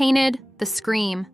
painted The Scream?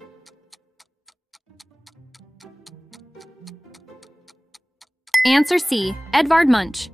Answer C. Edvard Munch.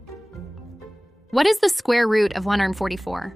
What is the square root of 144?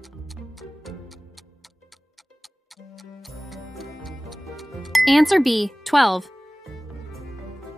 Answer B. 12.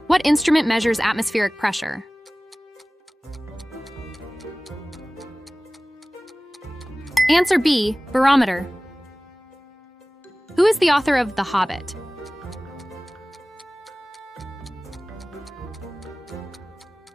What instrument measures atmospheric pressure? Answer B. Barometer. Who is the author of The Hobbit?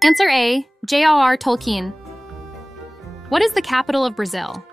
Answer A. J.R.R. Tolkien. What is the capital of Brazil?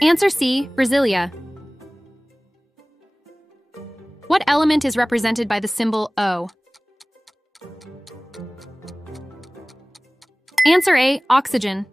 Answer C. Brasilia. What element is represented by the symbol O? Answer A. Oxygen.